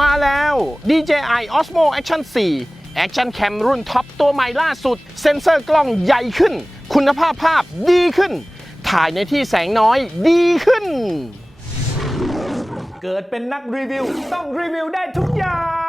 มาแล้ว DJI Osmo Action 4 Action Cam รุ่นท็อปตัวใหม่ล่าสุด เซ็นเซอร์กล้องใหญ่ขึ้น คุณภาพภาพดีขึ้น ถ่ายในที่แสงน้อยดีขึ้น เกิดเป็นนักรีวิว ต้องรีวิวได้ทุกอย่าง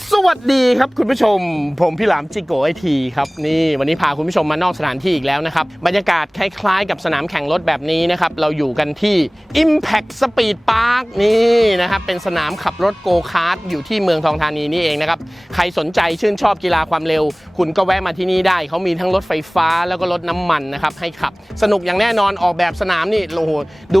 วัสดีครับคุณผู้ชม ผมพี่หลามจิโกไอทีครับนี่วันนี้พาคุณผู้ชมมานอกสถานที่อีกแล้วนะครับบรรยากาศคล้ายๆ กับสนามแข่งรถแบบนี้นะครับเราอยู่กันที่ Impact Speed Park นี่นะครับเป็นสนามขับรถโกคาร์ทอยู่ที่เมืองทองธานีนี่เองนะครับใครสนใจชื่นชอบกีฬาความเร็ว คุณก็แวะมาที่นี่ได้เขามีทั้งรถไฟฟ้าแล้วก็รถน้ำมันนะครับให้ขับ สนุกอย่างแน่นอนออกแบบสนามนี่โอ้โหดู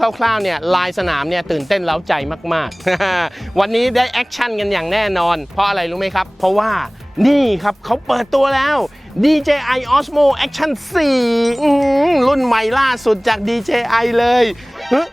คร่าวๆเนี่ยลายสนามเนี่ยตื่นเต้นเล้าใจมากๆ วันนี้ได้แอคชั่นกันอย่างแน่นอน เพราะอะไรรู้ไหมครับ เพราะว่านี่ครับเขาเปิดตัวแล้ว DJI Osmo Action 4 รุ่นใหม่ล่าสุดจาก DJI เลยเฮ้ย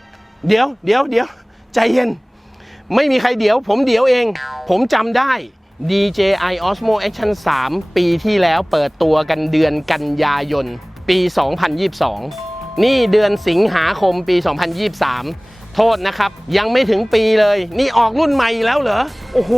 เดี๋ยวเดี๋ยวเดี๋ยวใจเย็น ไม่มีใครเดี๋ยว ผมเดี๋ยวเอง ผมจำได้ DJI Osmo Action 3 ปีที่แล้วเปิดตัวกันเดือนกันยายน ปี 2022 นี่เดือนสิงหาคมปี 2023 โทษนะครับ ยังไม่ถึงปีเลย นี่ออกรุ่นใหม่แล้วเหรอ โอ้โห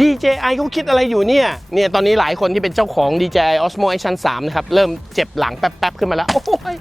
DJI เขาคิดอะไรอยู่เนี่ย เนี่ยตอนนี้หลายคนที่เป็นเจ้าของ DJI Osmo Action 3 นะครับ เริ่มเจ็บหลังแป๊บๆ ขึ้นมาแล้ว โอ้ย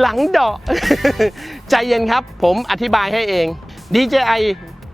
หลังเดาะใจเย็นครับ ผมอธิบายให้เอง DJI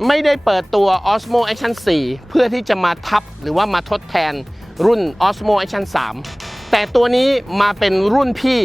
ไม่ได้เปิดตัว Osmo Action 4 เพื่อที่จะมาทับหรือว่ามาทดแทนรุ่น Osmo Action 3 แต่ตัวนี้มาเป็นรุ่นพี่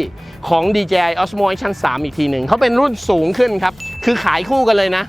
ของ DJI Osmo Action 3 อีกทีหนึ่งเขาเป็นรุ่นสูงขึ้นครับ คือขายคู่กันเลยนะ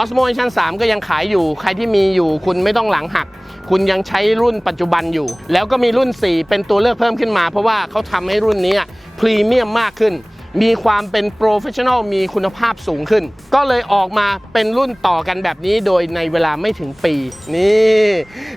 Osmo Action 3 ก็ยังขายอยู่ ใครที่มีอยู่คุณไม่ต้องหลังหัก คุณยังใช้รุ่นปัจจุบันอยู่ แล้วก็มีรุ่น 4 เป็นตัวเลือกเพิ่มขึ้นมา เพราะว่าเขาทำให้รุ่นนี้พรีเมียมมากขึ้น มีความเป็นโปรเฟชชั่นอลมีคุณภาพสูงขึ้น ก็เลยออกมาเป็นรุ่นต่อกันแบบนี้โดยในเวลาไม่ถึงปี นี่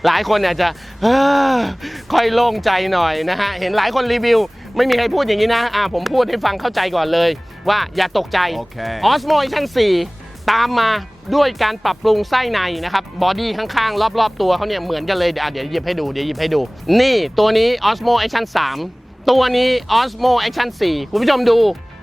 หลายคนอาจจะเอ้อค่อยโล่งใจหน่อยนะฮะ เห็นหลายคนรีวิวไม่มีใครพูดอย่างนี้นะ อ่าผมพูดให้ฟังเข้าใจก่อนเลย ว่าอย่าตกใจโอเค Osmo Action 4 ตามมา ด้วยการปรับปรุงไส้ในนะครับบอดี้ข้างๆ รอบๆ ตัวเขาเนี่ยเหมือนกันเลย เดี๋ยวเดี๋ยวหยิบให้ดูเดี๋ยวหยิบให้ดู นี่ตัวนี้ Osmo Action 3 ตัวนี้ Osmo Action 4 คุณผู้ชมดู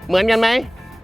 เหมือนกันไหม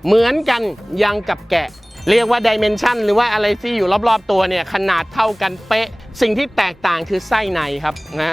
เหมือนกันยังกับแกะ เรียกว่าดิเมนชันหรือว่าอะไรที่อยู่รอบๆตัวเนี่ยขนาดเท่ากันเป๊ะ สิ่งที่แตกต่างคือไส้ในครับอ่า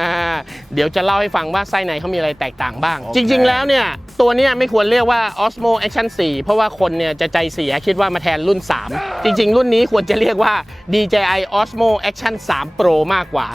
เดี๋ยวจะเล่าให้ฟังว่าไส้ในเขามีอะไรแตกต่างบ้างโอเคจริง ๆ แล้วเนี่ยตัวเนี้ยไม่ควรเรียกว่า Osmo Action 4 เพราะว่าคนเนี่ยจะใจเสียคิดว่ามาแทนรุ่น 3 จริง ๆ รุ่นนี้ควรจะเรียกว่า DJI Osmo Action 3 Pro มากกว่า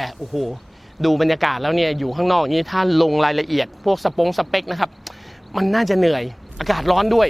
แต่โอ้โหดูบรรยากาศแล้วเนี่ยอยู่ข้างนอกนี่ถ้าลงรายละเอียด พวกสปงสเปคนะครับ มันน่าจะเหนื่อย อากาศร้อนด้วย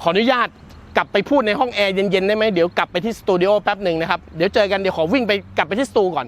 ขออนุญาตกลับไปพูดในห้องแอร์เย็นๆได้ไหมเดี๋ยวกลับไปที่สตูดิโอแป๊บหนึ่งนะครับ เดี๋ยวเจอกันเดี๋ยวขอวิ่งไปกลับไปที่สตูก่อน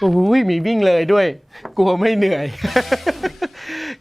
โอ้ยมีวิ่งเลยด้วย กลัวไม่เหนื่อย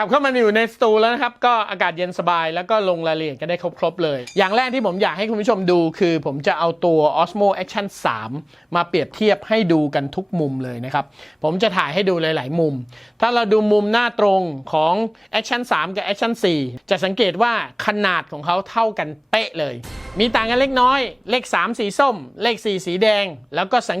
ลับเข้ามาอยู่ในสตูแล้วนะครับ ก็อากาศเย็นสบายแล้วก็ลงรายละเอียดกันได้ครบ ๆ เลย อย่างแรกที่ผมอยากให้คุณผู้ชมดูคือผมจะเอาตัว Osmo Action 3 มาเปรียบเทียบให้ดูกันทุกมุมเลยนะครับ ผมจะถ่ายให้ดูหลาย ๆ มุม ถ้าเราดูมุมหน้าตรงของ Action 3 กับ Action 4 จะสังเกตว่าขนาดของเขาเท่ากันเป๊ะเลย มีต่างกันเล็กน้อย เลข 3 สีส้ม เลข 4 สีแดง แล้วก็สัง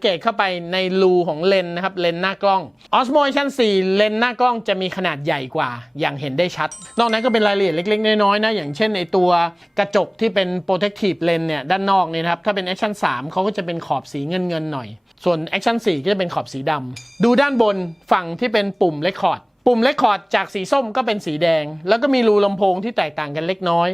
เกตเข้าไปในรูของเลนนะครับเลนหน้ากล้อง Osmo Action 4 เลนหน้ากล้องจะมีขนาดใหญ่กว่าอย่างเห็นได้ชัด นอกนั้นก็เป็นรายละเอียดเล็ก ๆ น้อยๆนะ อย่างเช่นในตัวกระจกที่เป็น protective lens เนี่ยด้านนอกเนี่ยครับ ถ้าเป็น Action 3เขาก็จะเป็นขอบสีเงินๆหน่อย ส่วน Action 4ก็จะเป็นขอบสีดำดูด้านบนฝั่งที่เป็นปุ่ม Record ปุ่ม Record จากสีส้มก็เป็นสีแดง แล้วก็มีรูลำโพงที่แตกต่างกันเล็กน้อย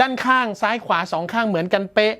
ด้านข้างซ้ายขวาสองข้างเหมือนกันเป๊ะ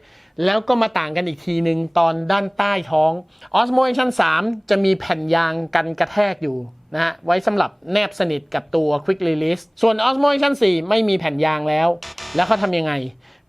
แล้วก็มาต่างกันอีกทีหนึ่งตอนด้านใต้ท้อง Osmo Action 3 จะมีแผ่นยางกันกระแทกอยู่ นะฮะไว้สำหรับแนบสนิทกับตัว Quick Release ส่วน Osmo Action 4 ไม่มีแผ่นยางแล้ว แล้วเขาทำยังไง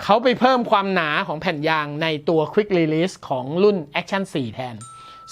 เขาไปเพิ่มความหนาของแผ่นยางในตัว Quick Release ของรุ่น Action 4 แทน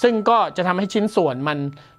ซึ่งก็จะทำให้ชิ้นส่วนมัน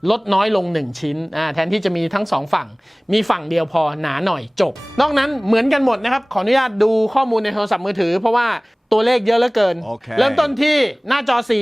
ลดน้อยลง 1 ชิ้นอ่าแทนที่จะมีทั้ง 2 ฝั่ง มีฝั่งเดียวพอหนาหน่อยจบ นอกนั้นเหมือนกันหมดนะครับ ขออนุญาตดูข้อมูลในโทรศัพท์มือถือ เพราะว่าตัวเลขเยอะเหลือเกินโอเคเริ่มต้นที่หน้าจอสี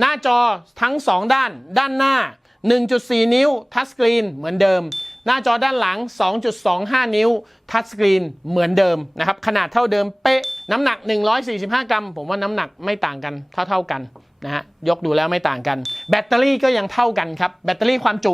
หน้าจอทั้ง 2 ด้าน ด้านหน้า 1.4 นิ้ว ทัชสกรีนเหมือนเดิม หน้าจอด้านหลัง 2.25 นิ้ว ทัชสกรีนเหมือนเดิมนะครับ ขนาดเท่าเดิมเป๊ะ น้ำหนัก 145 กรัม ผมว่าน้ำหนักไม่ต่างกัน เท่าๆกันนะฮะ ยกดูแล้วไม่ต่างกัน แบตเตอรี่ก็ยังเท่ากันครับ แบตเตอรี่ความจุ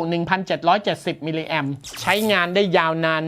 1,770 มิลลิแอมใช้งานได้ยาวนาน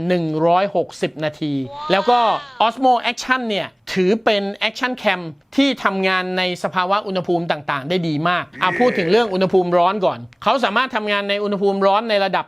160 นาที แล้วก็ Osmo Action เนี่ย ถือเป็น Action Cam ที่ทำงานในสภาวะอุณหภูมิต่างๆ ได้ดีมากเอาพูดถึงเรื่องอุณหภูมิร้อนก่อน เขาสามารถทำงานในอุณหภูมิร้อนในระดับ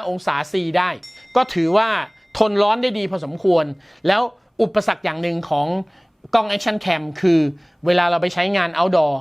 45 องศาซีได้ ก็ถือว่าทนร้อนได้ดีพอสมควร แล้วอุปสรรคอย่างหนึ่งของกล้อง Action Cam คือเวลาเราไปใช้งาน outdoor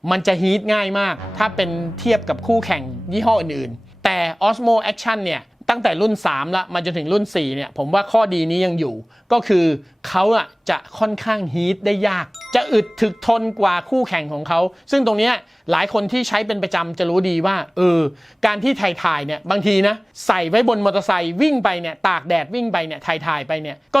มันจะฮีทง่ายมาก ถ้าเป็นเทียบกับคู่แข่งยี่ห้ออื่นๆ แต่ Osmo Action เนี่ย ตั้งแต่รุ่น 3 ละมาจนถึงรุ่น 4 เนี่ย ผมว่าข้อดีนี้ยังอยู่ ก็คือเขาอะจะค่อนข้างฮีทได้ยาก จะอึดถึกทนกว่าคู่แข่งของเขา ซึ่งตรงนี้หลายคนที่ใช้เป็นประจำจะรู้ดีว่าเออการที่ถ่ายถ่ายๆเนี่ยบางทีนะใส่ไว้บนมอเตอร์ไซค์วิ่งไปเนี่ยตากแดดวิ่งไปเนี่ยถ่ายถ่ายๆไปเนี่ยก็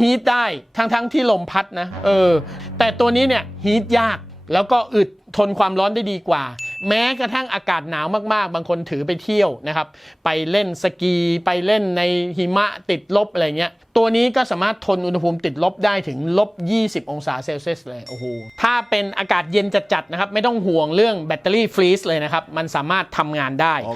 ฮีทได้ทั้งๆที่ลมพัดนะเออแต่ตัวนี้เนี่ยฮีทยากแล้วก็อึดทนความร้อนได้ดีกว่า แม้กระทั่งอากาศหนาวมากๆ บางคนถือไปเที่ยวนะครับ ไปเล่นสกีไปเล่นในหิมะติดลบอะไรเงี้ย ตัวนี้ก็สามารถทนอุณหภูมิติดลบได้ถึงลบ 20 องศาเซลเซียสเลย โอ้โห ถ้าเป็นอากาศเย็นจัดๆนะครับ ไม่ต้องห่วงเรื่องแบตเตอรี่ฟรีซเลยนะครับ มันสามารถทำงานได้โอ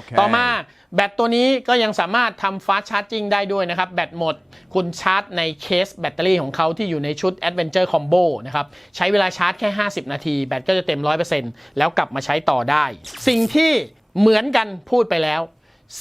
เคต่อมา แบตตัวนี้ก็ยังสามารถทำฟาสชาร์จิ่งได้ด้วยนะครับ แบตหมดคุณชาร์จในเคสแบตเตอรี่ของเขาที่อยู่ในชุด Adventure Combo นะครับ ใช้เวลาชาร์จแค่ 50 นาที แบตก็จะเต็ม 100%แล้วกลับมาใช้ต่อได้ สิ่งที่เหมือนกันพูดไปแล้ว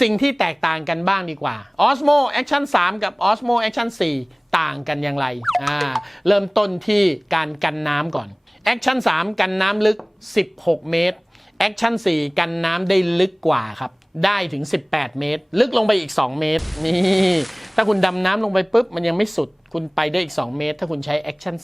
สิ่งที่แตกต่างกันบ้างดีกว่า Osmo Action 3 กับ Osmo Action 4 ต่างกันอย่างไร อ่า เริ่มต้นที่การกันน้ำก่อน Action 3 กันน้ำลึก 16 เมตรแอคชั่น4กันน้ำได้ลึกกว่าครับ ได้ถึง 18 เมตร ลึกลงไปอีก 2 เมตร นี่ ถ้าคุณดำน้ำลงไปปุ๊บ มันยังไม่สุด คุณไปได้อีก 2 เมตร ถ้าคุณใช้แอคชั่น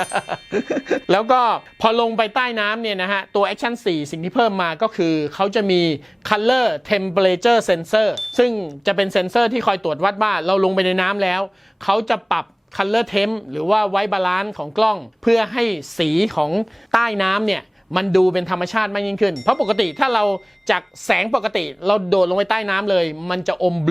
4แล้วก็พอลงไปใต้น้ำเนี่ยนะฮะ ตัว Action 4 สิ่งที่เพิ่มมาก็คือเขาจะมี Color Temperature Sensor ซึ่งจะเป็นเซ็นเซอร์ที่คอยตรวจวัดว่าเราลงไปในน้ำแล้ว เขาจะปรับ Color Temp หรือว่าไว้บาลานซ์ของกล้อง เพื่อให้สีของใต้น้ำเนี่ย มันดูเป็นธรรมชาติมากยิ่งขึ้น เพราะปกติถ้าเราจากแสงปกติเราโดดลงไปใต้น้ำเลย มันจะอมบ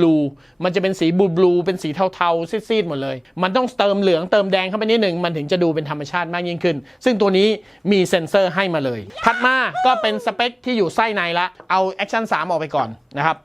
ลู มันจะเป็นสีบลูบลูเป็นสีเทาๆซีดๆหมดเลย มันต้องเติมเหลืองเติมแดงเข้าไปนิดหนึ่งมันถึงจะดูเป็นธรรมชาติมากยิ่งขึ้น ซึ่งตัวนี้มีเซ็นเซอร์ให้มาเลย ถัดมาก็เป็นสเปคที่อยู่ไส้ในละ เอา Action 3ออกไปก่อนนะครับ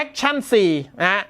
Action 4นะฮะ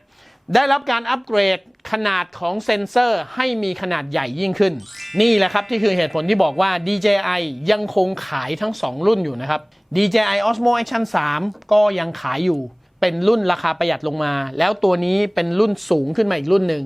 ได้รับการอัปเกรดขนาดของเซ็นเซอร์ให้มีขนาดใหญ่ยิ่งขึ้น นี่แหละครับที่คือเหตุผลที่บอกว่า DJI ยังคงขายทั้ง 2 รุ่นอยู่นะครับ DJI Osmo Action 3 ก็ยังขายอยู่ เป็นรุ่นราคาประหยัดลงมา แล้วตัวนี้เป็นรุ่นสูงขึ้นมาอีกรุ่นหนึ่ง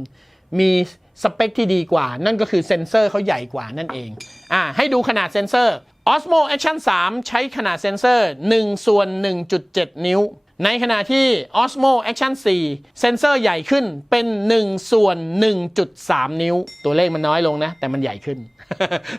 มีสเปคที่ดีกว่า นั่นก็คือเซ็นเซอร์เขาใหญ่กว่านั่นเองอ่าให้ดูขนาดเซ็นเซอร์ Osmo Action 3 ใช้ขนาดเซ็นเซอร์1ส่วน1.7 นิ้ว ในขณะที่ Osmo Action 4 เซนเซอร์ใหญ่ขึ้นเป็น 1 ส่วน 1.3 นิ้ว ตัวเลขมันน้อยลงนะ แต่มันใหญ่ขึ้น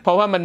เพราะว่ามัน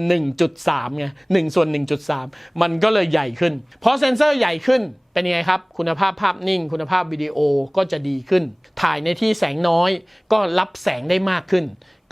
1.3ไง1ส่วน 1.3 มันก็เลยใหญ่ขึ้น เพอเซนเซอร์ใหญ่ขึ้นเป็นยังไงครับ คุณภาพภาพนิ่ง คุณภาพวิดีโอก็จะดีขึ้น ถ่ายในที่แสงน้อยก็รับแสงได้มากขึ้น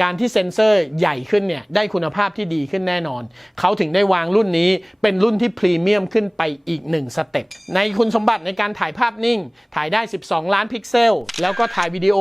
การที่เซ็นเซอร์ใหญ่ขึ้นเนี่ยได้คุณภาพที่ดีขึ้นแน่นอน เขาถึงได้วางรุ่นนี้เป็นรุ่นที่พรีเมียมขึ้นไปอีก 1 สเต็ป ในคุณสมบัติในการถ่ายภาพนิ่ง ถ่ายได้ 12 ล้านพิกเซล แล้วก็ถ่ายวิดีโอ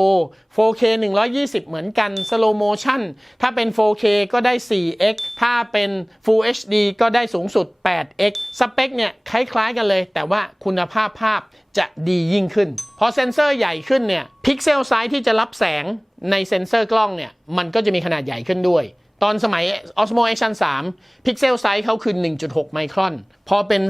4K 120 เหมือนกัน slow motion ถ้าเป็น 4K ก็ได้ 4x ถ้าเป็น Full HD ก็ได้สูงสุด 8x สเปคเนี่ยคล้ายๆกันเลย แต่ว่าคุณภาพภาพ จะดียิ่งขึ้น พอเซ็นเซอร์ใหญ่ขึ้นเนี่ยพิกเซลไซส์ที่จะรับแสงในเซ็นเซอร์กล้องเนี่ยมันก็จะมีขนาดใหญ่ขึ้นด้วย ตอนสมัย Osmo Action 3 พิกเซลไซส์เขาคือ 1.6 ไมครอน พอเป็น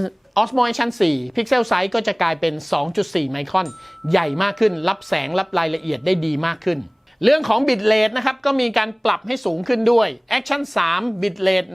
Osmo Action 4 พิกเซลไซส์ก็จะกลายเป็น 2.4 ไมครอน ใหญ่มากขึ้น รับแสงรับรายละเอียดได้ดีมากขึ้น เรื่องของบิตเลทนะครับก็มีการปรับให้สูงขึ้นด้วย Action 3บิตเลท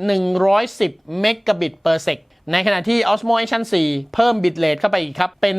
110เมกะบิต per sec ในขณะที่ Osmo Action 4 เพิ่มบิตเลทเข้าไปอีกครับ เป็น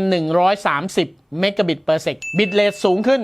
130 เมกะบิต per sec บิตเลทสูงขึ้น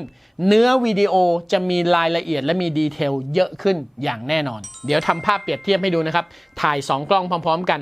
เนื้อวิดีโอจะมีรายละเอียดและมีดีเทลเยอะขึ้นอย่างแน่นอน เดี๋ยวทำภาพเปรียบเทียบให้ดูนะครับ ถ่าย 2 กล้องพร้อม ๆ กัน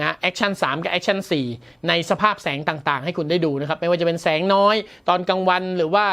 นะ Action 3กับ Action 4ในสภาพแสงต่างๆ ให้คุณได้ดูนะครับ ไม่ว่าจะเป็นแสงน้อย ตอนกลางวันหรือว่า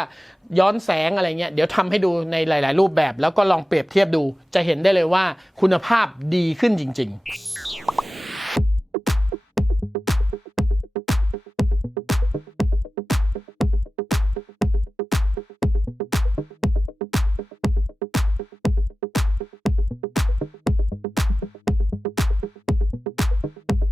ย้อนแสงอะไรเงี้ยเดี๋ยวทำให้ดูในหลาย ๆ รูปแบบ แล้วก็ลองเปรียบเทียบดู จะเห็นได้เลยว่าคุณภาพดีขึ้นจริง ๆ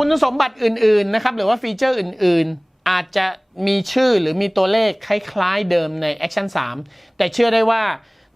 คุณสมบัติอื่นๆนะครับหรือว่าฟีเจอร์อื่นๆ อาจจะมีชื่อหรือมีตัวเลขคล้ายๆเดิมใน Action 3 แต่เชื่อได้ว่า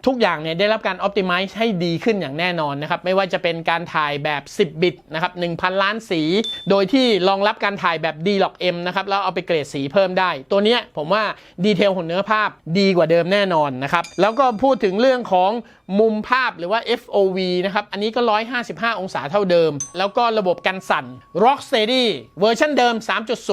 ทุกอย่างเนี่ยได้รับการ Optimize ให้ดีขึ้นอย่างแน่นอนนะครับ ไม่ว่าจะเป็นการถ่ายแบบ 10 บิตนะครับ1,000 ล้านสี โดยที่รองรับการถ่ายแบบ D-Log M นะครับ แล้วเอาไปเกรดสีเพิ่มได้ ตัวเนี้ยผมว่าดีเทลของเนื้อภาพดีกว่าเดิมแน่นอนนะครับ แล้วก็พูดถึงเรื่องของมุมภาพหรือว่า FOV นะครับ อันนี้ก็ 155 องศาเท่าเดิม แล้วก็ระบบกันสั่น Rocksteady เวอร์ชันเดิม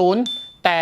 3.0 แต่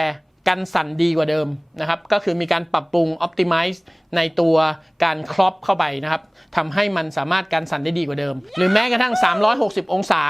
กันสั่นดีกว่าเดิมนะครับ ก็คือมีการปรับปรุง Optimize ในตัวการครอปเข้าไปนะครับทำให้มันสามารถกันสั่นได้ดีกว่าเดิม หรือแม้กระทั่ง 360 องศา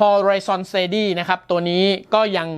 Horizon Steady นะครับ ตัวนี้ก็ยัง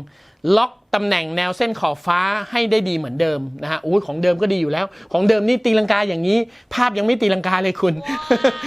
ล็อก ตำแหน่งแนวเส้นขอบฟ้าให้ได้ดีเหมือนเดิมนะฮะอุ้ของเดิมก็ดีอยู่แล้ว ของเดิมนี่ตีลังกาอย่างนี้ ภาพยังไม่ตีลังกาเลยคุณ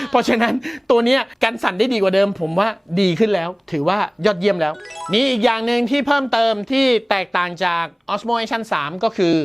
เพราะฉะนั้นตัวเนี้ยกันสั่นได้ดีกว่าเดิม ผมว่าดีขึ้นแล้ว ถือว่ายอดเยี่ยมแล้ว นี่อีกอย่างหนึ่งที่เพิ่มเติมที่แตกต่างจาก Osmo Action 3 ก็คือ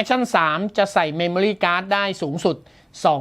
Action 3 จะใส่ Memory Card ได้สูงสุด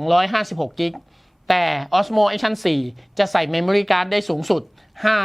256กิกแต่ Osmo Action 4 จะใส่ Memory Card ได้สูงสุด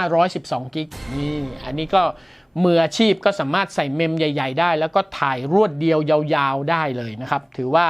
512กิกนี่ อันนี้ก็ มืออาชีพก็สามารถใส่เมมใหญ่ ๆ ได้ แล้วก็ถ่ายรวดเดียวยาวๆได้เลยนะครับ ถือว่า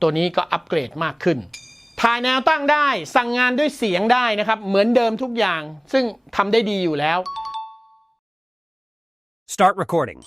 ตัวนี้ก็อัปเกรดมากขึ้น ถ่ายแนวตั้งได้สั่งงานด้วยเสียงได้นะครับ เหมือนเดิมทุกอย่าง ซึ่งทำได้ดีอยู่แล้ว Start recording.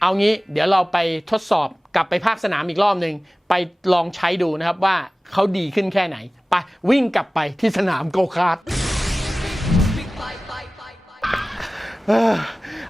เอางี้เดี๋ยวเราไปทดสอบกลับไปภาคสนามอีกรอบหนึ่งไปลองใช้ดูนะครับว่าเขาดีขึ้นแค่ไหน ไปวิ่งกลับไปที่สนามโกคาร์ท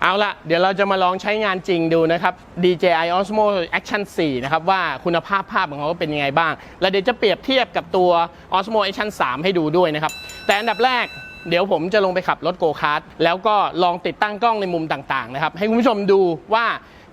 เอาละเดี๋ยวเราจะมาลองใช้งานจริงดูนะครับ DJI Osmo Action 4 นะครับ ว่าคุณภาพภาพของเขาเป็นยังไงบ้าง แล้วเดี๋ยวจะเปรียบเทียบกับตัว Osmo Action 3 ให้ดูด้วยนะครับ แต่อันดับแรกเดี๋ยวผมจะลงไปขับรถโกคาร์ทแล้วก็ลองติดตั้งกล้องในมุมต่างๆนะครับ ให้คุณผู้ชมดูว่า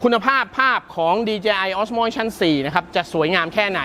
คุณภาพภาพของ DJI Osmo Action 4 นะครับ จะสวยงามแค่ไหน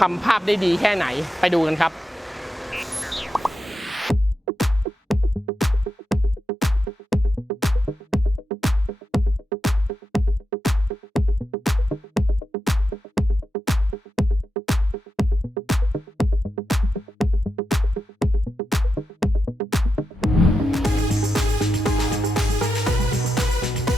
ทำภาพได้ดีแค่ไหนไปดูกันครับ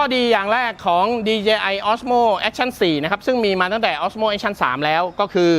ข้อดีอย่างแรกของ DJI Osmo Action 4 นะครับ ซึ่งมีมาตั้งแต่ Osmo Action 3 แล้วก็คือ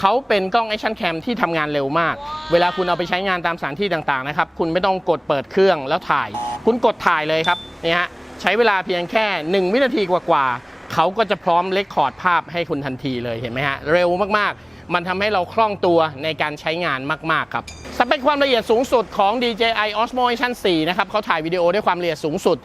เขาเป็นกล้อง Action Cam ที่ทำงานเร็วมาก เวลาคุณเอาไปใช้งานตามสถานที่ต่างๆนะครับ คุณไม่ต้องกดเปิดเครื่องแล้วถ่าย คุณกดถ่ายเลยครับนี่ฮะใช้เวลาเพียงแค่ 1 วินาทีกว่าๆเขาก็จะพร้อมเลคคอร์ดภาพให้คุณทันทีเลยเห็นไหมฮะเร็วมากๆมันทำให้เราคล่องตัวในการใช้งานมาก ๆ ครับ สเปคความละเอียดสูงสุดของ DJI Osmo Action 4 นะครับเขาถ่ายวิดีโอด้วยความละเอียดสูงสุด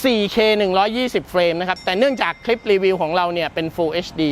4K 120 เฟรมนะครับ แต่เนื่องจากคลิปรีวิวของเราเนี่ยเป็น Full HD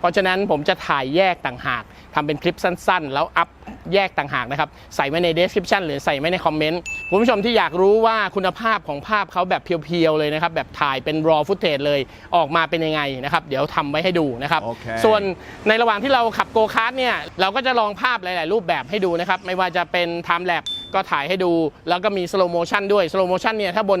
เพราะฉะนั้นผมจะถ่ายแยกต่างหากทำเป็นคลิปสั้นๆ แล้วอัพแยกต่างหากนะครับ ใส่ไว้ใน description หรือใส่ไว้ในคอมเมนต์คุณผู้ชมที่อยากรู้ว่าคุณภาพของภาพเขาแบบเพียวๆ เลยนะครับ แบบถ่ายเป็น raw footage เลยออกมาเป็นยังไงนะครับ เดี๋ยวทำไว้ให้ดูนะครับโอเคส่วนในระหว่างที่เราขับโกคาร์ทเนี่ยเราก็จะลองภาพหลาย ๆ รูปแบบให้ดูนะครับไม่ว่าจะเป็น time lapse ก็ถ่ายให้ดู แล้วก็มีสโลโมชันด้วยสโลโมชันเนี่ยถ้าบน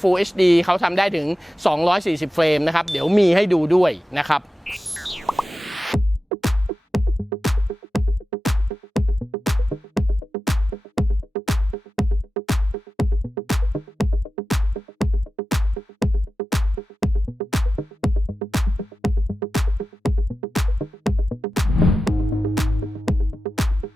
full HD เขาทำได้ถึง 240 เฟรมนะครับ เดี๋ยวมีให้ดูด้วยนะครับ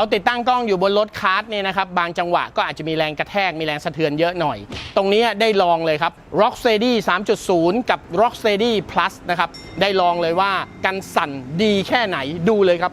เราติดตั้งกล้องอยู่บนรถคาร์ดเนี่ยนะครับบางจังหวะก็อาจจะมีแรงกระแทกมีแรงสะเทือนเยอะหน่อย ตรงนี้ได้ลองเลยครับ Rocksteady 3.0 กับ Rocksteady Plus นะครับได้ลองเลยว่ากันสั่นดีแค่ไหนดูเลยครับ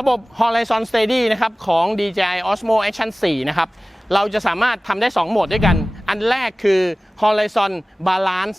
ระบบ Horizon Steady นะครับของ DJI Osmo Action 4 นะครับ เราจะสามารถทำได้ 2 โหมดด้วยกัน อันแรกคือ Horizon Balance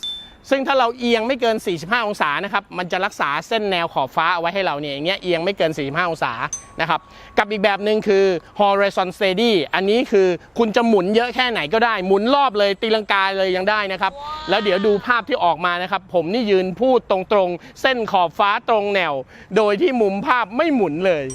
ซึ่งถ้าเราเอียงไม่เกิน 45 องศานะครับ มันจะรักษาเส้นแนวขอบฟ้าเอาไว้ให้เราเนี่ยอย่างเงี้ยเอียงไม่เกิน 45 องศานะครับ กับอีกแบบหนึ่งคือ Horizon Steady อันนี้คือคุณจะหมุนเยอะแค่ไหนก็ได้ หมุนรอบเลยตีลังกาเลยยังได้นะครับ แล้วเดี๋ยวดูภาพที่ออกมานะครับ ผมนี่ยืนพูดตรงๆ เส้นขอบฟ้าตรงแนว โดยที่มุมภาพไม่หมุนเลย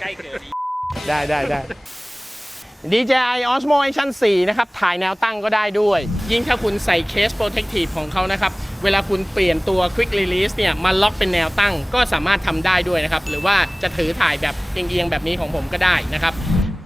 ใกล้เกิดได้ได้ได้ DJI Osmo Action 4 นะครับ ถ่ายแนวตั้งก็ได้ด้วย ยิ่งถ้าคุณใส่เคส protective ของเขานะครับ เวลาคุณเปลี่ยนตัว Quick Release เนี่ยมาล็อกเป็นแนวตั้งก็สามารถทำได้ด้วยนะครับ หรือว่าจะถือถ่ายแบบเอียงๆแบบนี้ของผมก็ได้นะครับ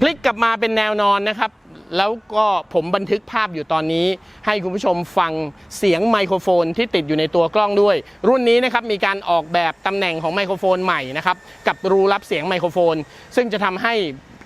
พลิกกลับมาเป็นแนวนอนนะครับแล้วก็ผมบันทึกภาพอยู่ตอนนี้ ให้คุณผู้ชมฟังเสียงไมโครโฟนที่ติดอยู่ในตัวกล้องด้วย รุ่นนี้นะครับมีการออกแบบตำแหน่งของไมโครโฟนใหม่นะครับกับรูรับเสียงไมโครโฟน ซึ่งจะทำให้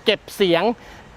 เก็บเสียง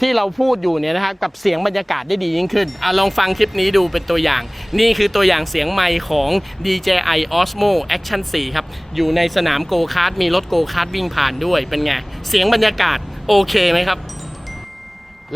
ที่เราพูดอยู่เนี่ยนะครับกับเสียงบรรยากาศได้ดียิ่งขึ้นอลองฟังคลิปนี้ดูเป็นตัวอย่าง นี่คือตัวอย่างเสียงไมค์ของ DJI Osmo Action 4 ครับ อยู่ในสนามโกคาร์ดมีรถโกคาร์ดวิ่งผ่านด้วยเป็นไง เสียงบรรยากาศโอเคไหมครับ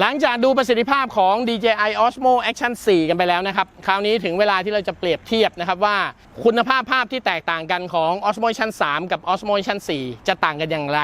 หลังจากดูประสิทธิภาพของ DJI Osmo Action 4 กันไปแล้วนะครับ คราวนี้ถึงเวลาที่เราจะเปรียบเทียบนะครับว่าคุณภาพภาพที่แตกต่างกันของ Osmo Action 3 กับ Osmo Action 4 จะต่างกันอย่างไร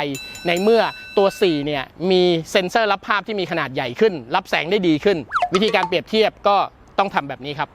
ในเมื่อตัว 4 เนี่ยมีเซ็นเซอร์รับภาพที่มีขนาดใหญ่ขึ้น รับแสงได้ดีขึ้น วิธีการเปรียบเทียบก็ต้องทำแบบนี้ครับ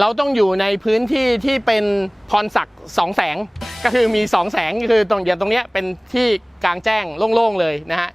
เราต้องอยู่ในพื้นที่ที่เป็นพรศักดิ์สองแสง ก็คือมี 2 แสงก็คือตรงอย่างตรงเนี้ยเป็นที่กลางแจ้งโล่งๆเลยนะฮะ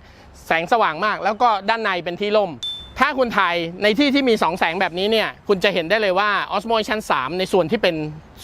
แสงสว่างมาก แล้วก็ด้านในเป็นที่ร่ม ถ้าคุณถ่ายในที่ที่มี 2 แสงแบบนี้เนี่ย คุณจะเห็นได้เลยว่า Osmo Action 3ในส่วนที่เป็น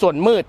ส่วนมืด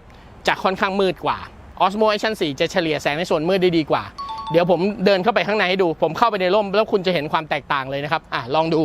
จะค่อนข้างมืดกว่า Osmo Action 4จะเฉลี่ยแสงในส่วนมืดได้ดีกว่า เดี๋ยวผมเดินเข้าไปข้างในให้ดู ผมเข้าไปในร่ม แล้วคุณจะเห็นความแตกต่างเลยนะครับ อะลองดู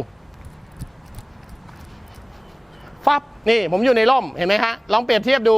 ฟับนี่ผมอยู่ในร่มเห็นไหมฮะลองเปรียบเทียบดู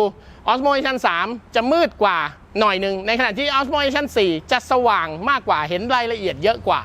Osmo Action 3จะมืดกว่าหน่อยหนึ่งในขณะที่ Osmo Action 4จะสว่างมากกว่าเห็นรายละเอียดเยอะกว่า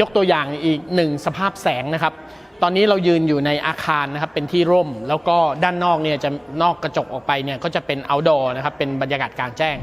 ยกตัวอย่างอีกหนึ่งสภาพแสงนะครับ ตอนนี้เรายืนอยู่ในอาคารนะครับเป็นที่ร่ม แล้วก็ด้านนอกเนี่ยจะนอกกระจกออกไปเนี่ยก็จะเป็น outdoor นะครับเป็นบรรยากาศกลางแจ้ง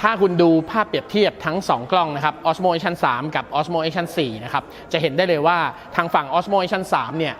ถ้าคุณดูภาพเปรียบเทียบทั้ง 2 กล้องนะครับ Osmo Action 3 กับ Osmo Action 4 นะครับ จะเห็นได้เลยว่าทางฝั่ง Osmo Action 3 เนี่ย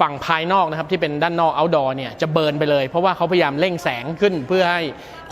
ฝั่งภายนอกนะครับที่เป็นด้านนอก outdoor เนี่ยจะเบิร์นไปเลย เพราะว่าเขาพยายามเร่งแสงขึ้นเพื่อให้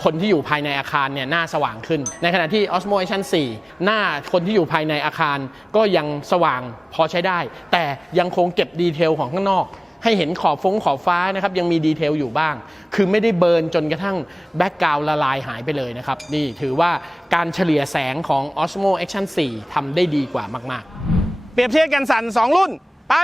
คนที่อยู่ภายในอาคารเนี่ยหน้าสว่างขึ้น ในขณะที่ Osmo Action 4 หน้าคนที่อยู่ภายในอาคารก็ยังสว่างพอใช้ได้ แต่ยังคงเก็บดีเทลของข้างนอก ให้เห็นขอบฟงขอบฟ้านะครับยังมีดีเทลอยู่บ้าง คือไม่ได้เบิร์นจนกระทั่งแบ็กกราวละลายหายไปเลยนะครับ นี่ถือว่าการเฉลี่ยแสงของ Osmo Action 4ทำได้ดีกว่ามาก ๆ เปรียบเทียบกันสั่น 2 รุ่นไป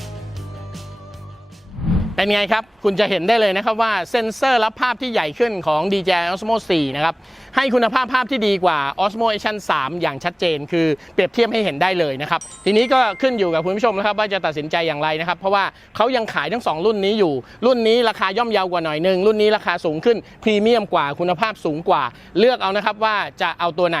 เป็นไงครับ คุณจะเห็นได้เลยนะครับว่าเซ็นเซอร์รับภาพที่ใหญ่ขึ้นของ DJI Osmo 4 นะครับ ให้คุณภาพภาพที่ดีกว่า Osmo Action 3 อย่างชัดเจน คือเปรียบเทียบให้เห็นได้เลยนะครับ ทีนี้ก็ขึ้นอยู่กับคุณผู้ชมนะครับว่าจะตัดสินใจอย่างไรนะครับ เพราะว่าเขายังขายทั้ง 2 รุ่นนี้อยู่ รุ่นนี้ราคาย่อมเยาวกว่าหน่อยหนึง รุ่นนี้ราคาสูงขึ้นพรีเมียมกว่าคุณภาพสูงกว่า เลือกเอานะครับว่าจะเอาตัวไหน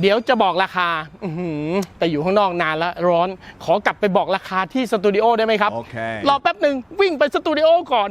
เดี๋ยวจะบอกราคาอื้อหือแต่อยู่ข้างนอกนานแล้วร้อน ขอกลับไปบอกราคาที่สตูดิโอได้ไหมครับโอเครอแป๊บหนึ่งวิ่งไปสตูดิโอก่อน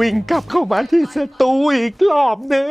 วิ่งกลับเข้ามาที่สตูอีกรอบหนึง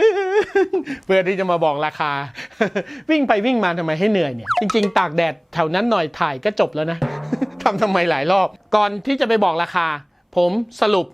เพื่อที่จะมาบอกราคา วิ่งไปวิ่งมาทำไมให้เหนื่อยเนี่ย จริงๆ ตากแดดแถวนั้นหน่อยถ่ายก็จบแล้วนะทำทำไมหลายรอบ ก่อนที่จะไปบอกราคา ผมสรุป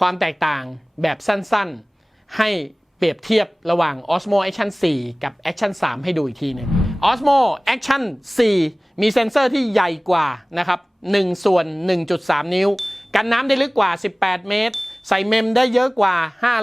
ความแตกต่างแบบสั้นๆ ให้เปรียบเทียบระหว่าง Osmo Action 4 กับ Action 3 ให้ดูอีกทีหนึ่ง Osmo Action 4 มีเซ็นเซอร์ที่ใหญ่กว่านะครับ1ส่วน 1.3 นิ้ว กันน้ำได้ลึกกว่า 18 เมตร ใส่เมมได้เยอะกว่า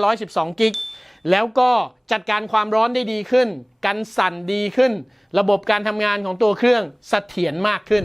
512 กิก แล้วก็จัดการความร้อนได้ดีขึ้น กันสั่นดีขึ้น ระบบการทำงานของตัวเครื่องเสถียรมากขึ้น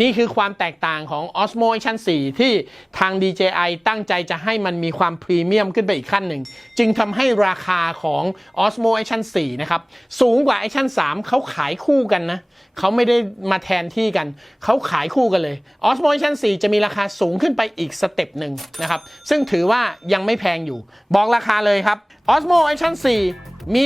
นี่คือความแตกต่างของ Osmo Action 4 ที่ทาง DJI ตั้งใจจะให้มันมีความพรีเมียมขึ้นไปอีกขั้นหนึ่ง จึงทำให้ราคาของ Osmo Action 4 นะครับ สูงกว่า Action 3 เขาขายคู่กันนะ เขาไม่ได้มาแทนที่กัน เขาขายคู่กันเลย Osmo Action 4 จะมีราคาสูงขึ้นไปอีกสเต็ปหนึ่งนะครับ ซึ่งถือว่ายังไม่แพงอยู่ บอกราคาเลยครับ Osmo Action 4 มี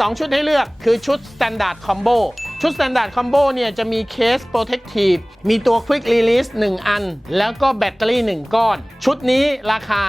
2 ชุดให้เลือกคือชุด Standard Combo ชุด Standard Combo เนี่ยจะมีเคส Protective มีตัว Quick Release 1 อัน แล้วก็แบตเตอรี่ 1 ก้อน ชุดนี้ราคา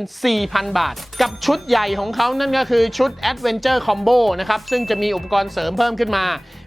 14,000 บาท กับชุดใหญ่ของเขานั่นก็คือชุด Adventure Combo นะครับ ซึ่งจะมีอุปกรณ์เสริมเพิ่มขึ้นมา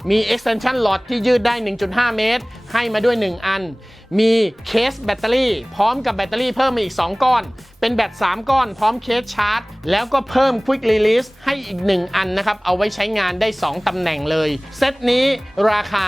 มี extension rod ที่ยืดได้ 1.5 เมตร ให้มาด้วย 1 อัน มีเคสแบตเตอรี่ พร้อมกับแบตเตอรี่เพิ่มมาอีก 2 ก้อน เป็นแบต 3 ก้อน พร้อมเคสชาร์จ แล้วก็เพิ่ม Quick Release ให้อีก 1 อันนะครับ เอาไว้ใช้งานได้ 2ตำแหน่งเลย เซตนี้ราคา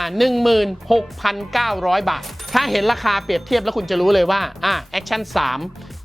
16,900 บาท ถ้าเห็นราคาเปรียบเทียบแล้วคุณจะรู้เลยว่าอะ Action 3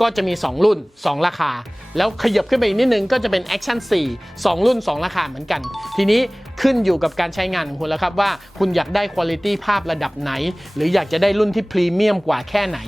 ก็จะมี 2 รุ่น 2 ราคา แล้วขยับขึ้นไปอีกนิดนึงก็จะเป็น Action 4 2 รุ่น 2 ราคาเหมือนกัน ทีนี้ขึ้นอยู่กับการใช้งานของคุณแล้วครับว่าคุณอยากได้คุณภาพภาพระดับไหน หรืออยากจะได้รุ่นที่พรีเมียมกว่าแค่ไหน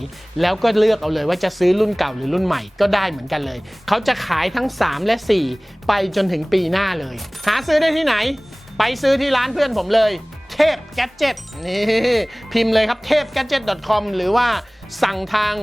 แล้วก็เลือกเอาเลยว่าจะซื้อรุ่นเก่าหรือรุ่นใหม่ก็ได้เหมือนกันเลย เขาจะขายทั้ง 3 และ 4 ไปจนถึงปีหน้าเลย หาซื้อได้ที่ไหน ไปซื้อที่ร้านเพื่อนผมเลยเทพแก d เจ็ตนี่พิมพ์เลยครับเทพแก d เจ็ต .com หรือว่าสั่งทาง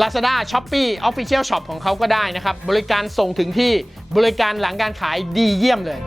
Lazada Shopee Official Shop ของเขาก็ได้นะครับ บริการส่งถึงที่บริการหลังการขายดีเยี่ยมเลย